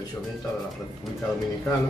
República Dominicana.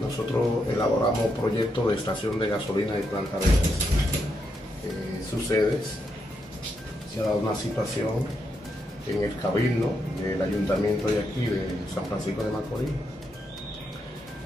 Nosotros elaboramos proyectos de estación de gasolina y planta de gas. Eh, sucede, se ha dado una situación en el cabildo del ayuntamiento de aquí, de San Francisco de Macorís,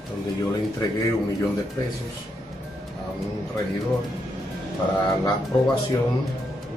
donde yo le entregué un millón de pesos a un regidor para la aprobación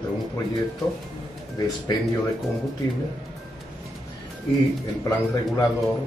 de un proyecto de expendio de combustible y el plan regulador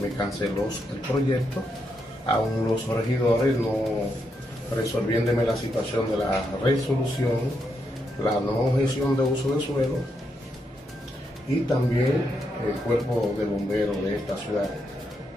me canceló el proyecto, aún los regidores no resolviéndome la situación de la resolución, la no gestión de uso de suelo y también el cuerpo de bomberos de esta ciudad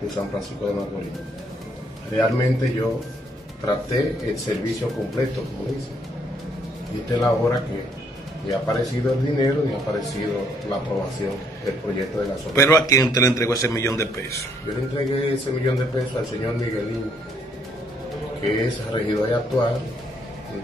de San Francisco de Macorís. Realmente yo traté el servicio completo, como dice, y esta es la hora que ni ha aparecido el dinero ni ha aparecido la aprobación del proyecto de la zona. ¿Pero a quién te le entregó ese millón de pesos? Yo le entregué ese millón de pesos al señor Miguelín, que es regidor actual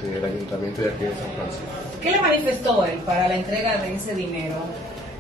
del ayuntamiento de aquí de San Francisco. ¿Qué le manifestó él para la entrega de ese dinero?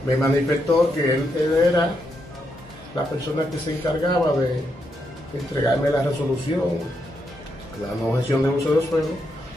Me manifestó que él, él era la persona que se encargaba de entregarme la resolución, la no gestión de uso de suelo,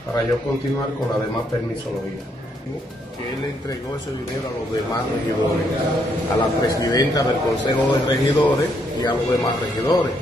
para yo continuar con la demás permisología que él entregó ese dinero a los demás regidores, a la presidenta del Consejo de Regidores y a los demás regidores.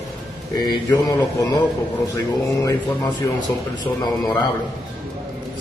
Eh, yo no lo conozco, pero según la información son personas honorables,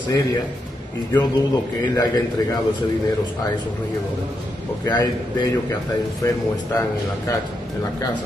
serias, y yo dudo que él haya entregado ese dinero a esos regidores, porque hay de ellos que hasta enfermos están en la casa. En la casa.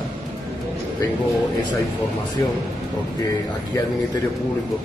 Tengo esa información, porque aquí al Ministerio Público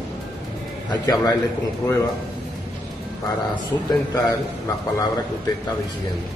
hay que hablarles con pruebas para sustentar la palabra que usted está diciendo.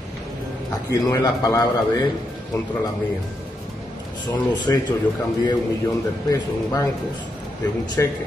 Aquí no es la palabra de él contra la mía. Son los hechos. Yo cambié un millón de pesos en bancos de un cheque.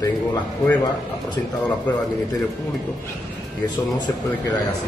Tengo las pruebas, ha presentado la prueba al Ministerio Público y eso no se puede quedar así.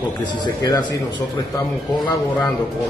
Porque si se queda así, nosotros estamos colaborando con.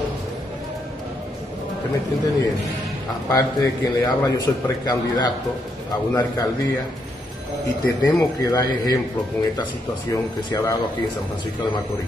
¿Usted me está entendiendo? Aparte de quien le habla, yo soy precandidato a una alcaldía y tenemos que dar ejemplo con esta situación que se ha dado aquí en San Francisco de Macorís.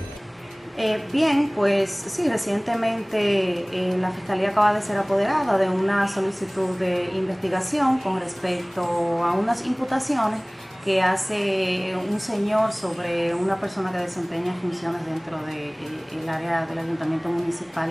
Eh, bien, pues sí, recientemente eh, la Fiscalía acaba de ser apoderada de una solicitud de investigación con respecto a unas imputaciones que hace un señor sobre una persona que desempeña funciones dentro del de, área del ayuntamiento municipal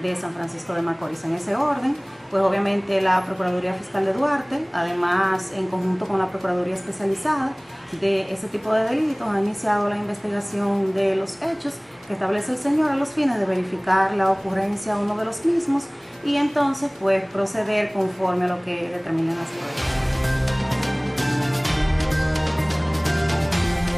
de San Francisco de Macorís. En ese orden, pues obviamente la Procuraduría Fiscal de Duarte, además en conjunto con la Procuraduría Especializada de ese tipo de delitos, ha iniciado la investigación de los hechos que establece el señor a los fines de verificar la ocurrencia de uno de los mismos y entonces pues proceder conforme a lo que determinan las pruebas.